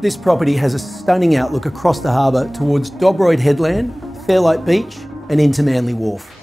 This property has a stunning outlook across the harbour towards Dobroyd Headland, Fairlight Beach and into Manly Wharf.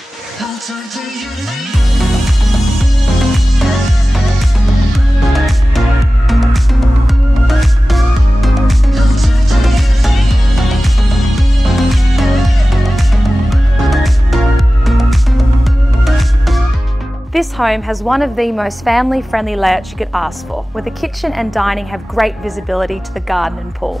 This home has one of the most family-friendly layouts you could ask for, where the kitchen and dining have great visibility to the garden and pool.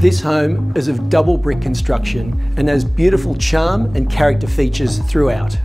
This home is of double brick construction and has beautiful charm and character features throughout.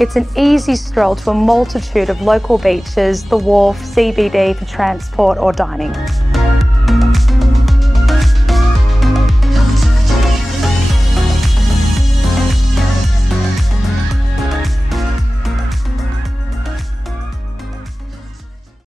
It's an easy stroll to a multitude of local beaches, the wharf, CBD for transport or dining.